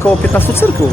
15 cyrków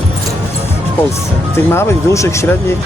w Polsce. Tych małych, dużych, średnich.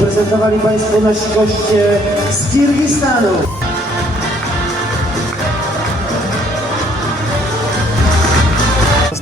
Prezentowali Państwo nasi goście z Kirgistanu.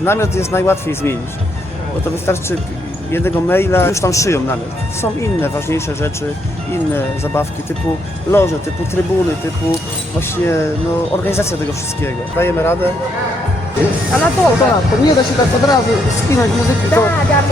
Namiot jest najłatwiej zmienić, bo to wystarczy jednego maila, już tam szyją namiot. Są inne, ważniejsze rzeczy, inne zabawki typu loże, typu trybuny, typu właśnie no, organizacja tego wszystkiego. Dajemy radę. A na to, tak. nie da się tak od razu skinąć muzyki. To tak, Da,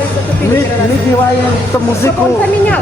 my to my, my tą muzyką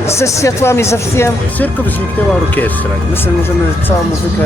ze światłami, ze wszystkim. Cyrków zniknęła orkiestra. My sobie możemy całą muzykę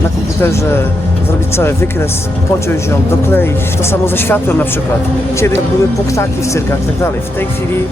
na komputerze zrobić cały wykres, pociąć ją, dokleić. To samo ze światłem na przykład. Kiedyś były punktaki w cyrkach i tak dalej. W tej chwili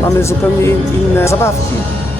mamy zupełnie inne zabawki,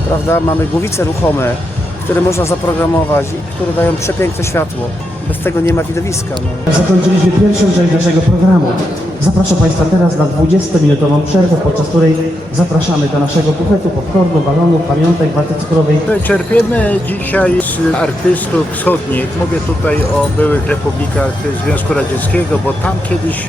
prawda? Mamy głowice ruchome, które można zaprogramować i które dają przepiękne światło. Bez tego nie ma widowiska. No. Zakończyliśmy pierwszą część naszego programu. Zapraszam Państwa teraz na 20-minutową przerwę, podczas której zapraszamy do naszego bufetu, popcornu, balonów, pamiątek, waty cukrowej. Czerpiemy dzisiaj z artystów wschodnich. Mówię tutaj o byłych republikach Związku Radzieckiego, bo tam kiedyś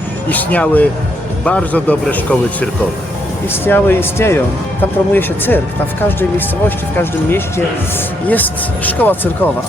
istniały bardzo dobre szkoły cyrkowe. istniały istnieją. Tam promuje się cyrk. Tam w każdej miejscowości, w każdym mieście jest szkoła cyrkowa.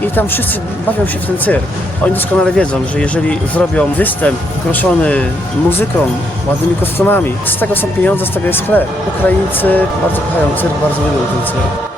I tam wszyscy bawią się w ten cyrk. Oni doskonale wiedzą, że jeżeli zrobią występ kroszony muzyką, ładnymi kostiumami, z tego są pieniądze, z tego jest chleb. Ukraińcy bardzo kochają cyrk, bardzo lubią ten cyrk.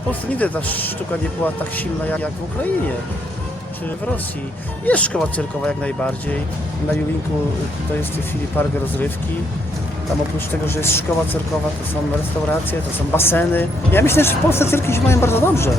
W Polsce nigdy ta sztuka nie była tak silna jak, w Ukrainie w Rosji. Jest szkoła cyrkowa jak najbardziej. Na Julinku to jest w tej chwili park rozrywki. Tam oprócz tego, że jest szkoła cyrkowa, to są restauracje, to są baseny. Ja myślę, że w Polsce cyrki się mają bardzo dobrze.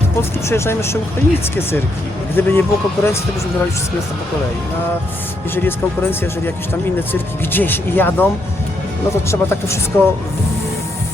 W Polski przyjeżdżają jeszcze ukraińskie cyrki. Gdyby nie było konkurencji, to byśmy brali wszystkie miasta po kolei. A jeżeli jest konkurencja, jeżeli jakieś tam inne cyrki gdzieś jadą, no to trzeba tak to wszystko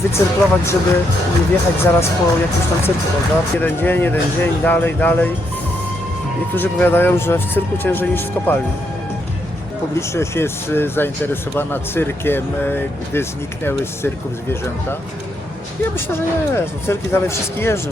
wycyrklować, żeby nie wjechać zaraz po jakimś tam cyrku, prawda? Jeden dzień, jeden dzień, dalej, dalej. Niektórzy powiadają, że w cyrku ciężej niż w kopalni. Publiczność jest e, zainteresowana cyrkiem, e, gdy zniknęły z cyrków zwierzęta. Ja myślę, że jest. No, cyrki dalej wszystkie jeżdżą.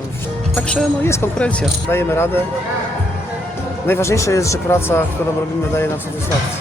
Także no, jest konkurencja. Dajemy radę. Najważniejsze jest, że praca, którą robimy, daje nam satysfakcję.